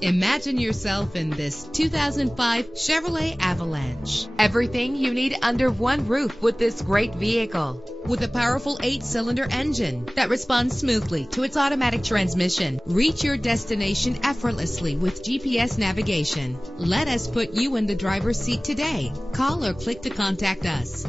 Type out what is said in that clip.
Imagine yourself in this 2005 Chevrolet Avalanche. Everything you need under one roof with this great vehicle. With a powerful eight cylinder engine that responds smoothly to its automatic transmission, reach your destination effortlessly with GPS navigation. Let us put you in the driver's seat today. Call or click to contact us.